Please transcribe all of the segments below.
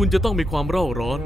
คุณจะต้องมีความเร่าร้อน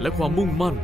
และความมุ่งมั่น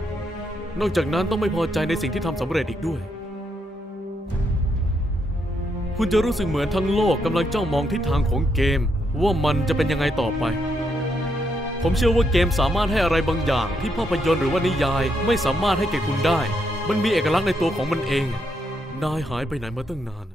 นอกจากนั้นต้องไม่พอใจในสิ่งที่ทำสำเร็จอีกด้วย คุณจะรู้สึกเหมือนทั้งโลกกำลังจ้องมองทิศทางของเกม ว่ามันจะเป็นยังไงต่อไป ผมเชื่อว่าเกมสามารถให้อะไรบางอย่าง ที่ภาพยนตร์หรือว่านิยายไม่สามารถให้แก่คุณได้ มันมีเอกลักษณ์ในตัวของมันเอง นายหายไปไหนมาตั้งนาน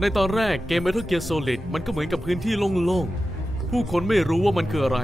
ในตอนแรกเกม Metal Gear Solid มันก็เหมือนกับพื้นที่โล่งๆผู้คนไม่รู้ว่ามันคืออะไร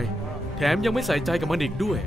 ถมยังไม่ใส่ใจกับมันอีกด้วย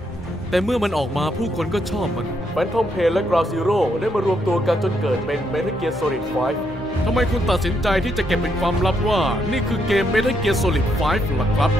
แต่เมื่อมันออกมาผู้คนก็ชอบมันแฟนทอมเพนและกราซิโร่ได้มารวมตัวกันจนเกิดเป็น Metal Gear Solid 5ทำไมคุณตัดสินใจที่จะเก็บเป็นความลับว่า นี่คือเกม Metal Gear Solid 5ล่ะครับ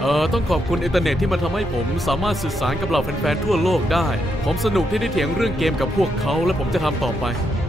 เอ่อ ต้องขอบคุณอินเทอร์เน็ตที่มันทำให้ผมสามารถสื่อสารกับเหล่าแฟนๆทั่วโลกได้ ผมสนุกที่ได้เถียงเรื่องเกมกับพวกเขา และผมจะทำต่อไป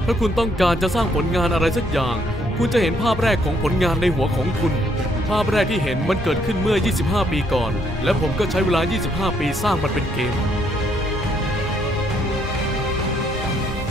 ถ้าคุณต้องการจะสร้างผลงานอะไรสักอย่าง คุณจะเห็นภาพแรกของผลงานในหัวของคุณ ภาพแรกที่เห็นมันเกิดขึ้นเมื่อ 25 ปีก่อน และผมก็ใช้เวลา 25 ปีสร้างมันเป็นเกม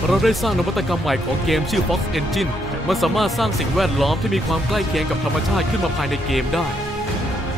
เราได้สร้างนวัตกรรมใหม่ของเกมชื่อ Fox Engine มันสามารถสร้างสิ่งแวดล้อมที่มีความใกล้เคียงกับธรรมชาติขึ้นมาภายในเกมได้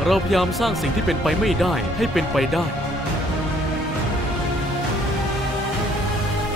เราพยายามสร้างสิ่งที่เป็นไปไม่ได้ให้เป็นไปได้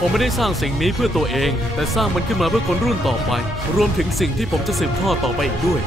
ผมไม่ได้สร้างสิ่งนี้เพื่อตัวเอง แต่สร้างมันขึ้นมาเพื่อคนรุ่นต่อไป รวมถึงสิ่งที่ผมจะสืบทอดต่อไปอีกด้วย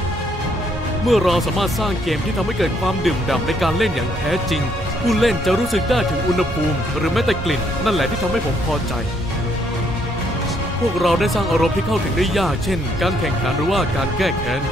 เมื่อเราสามารถสร้างเกมที่ทำให้เกิดความดื่มด่ำในการเล่นอย่างแท้จริง ผู้เล่นจะรู้สึกได้ถึงอุณหภูมิ หรือแม้แต่กลิ่น นั่นแหละที่ทำให้ผมพอใจ พวกเราได้สร้างอารมณ์ที่เข้าถึงได้ยาก เช่น การแข่งขันหรือว่าการแก้แค้น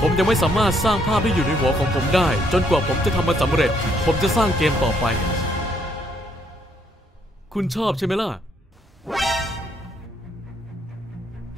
ผมยังไม่สามารถสร้างภาพที่อยู่ในหัวของผมได้ จนกว่าผมจะทำมันสำเร็จ ผมจะสร้างเกมต่อไป คุณชอบใช่ไหมล่ะ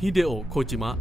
ฮิเดโอะ โคจิมะ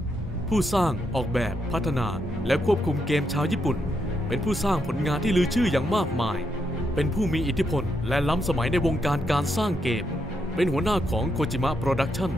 ผู้สร้างออกแบบพัฒนาและควบคุมเกมชาวญี่ปุ่น เป็นผู้สร้างผลงานที่ลือชื่ออย่างมากมาย เป็นผู้มีอิทธิพลและล้ำสมัยในวงการการสร้างเกม เป็นหัวหน้าของโคจิมะโปรดักชั่น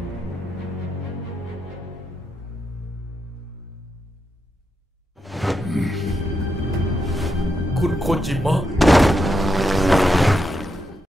คุณโคจิมะ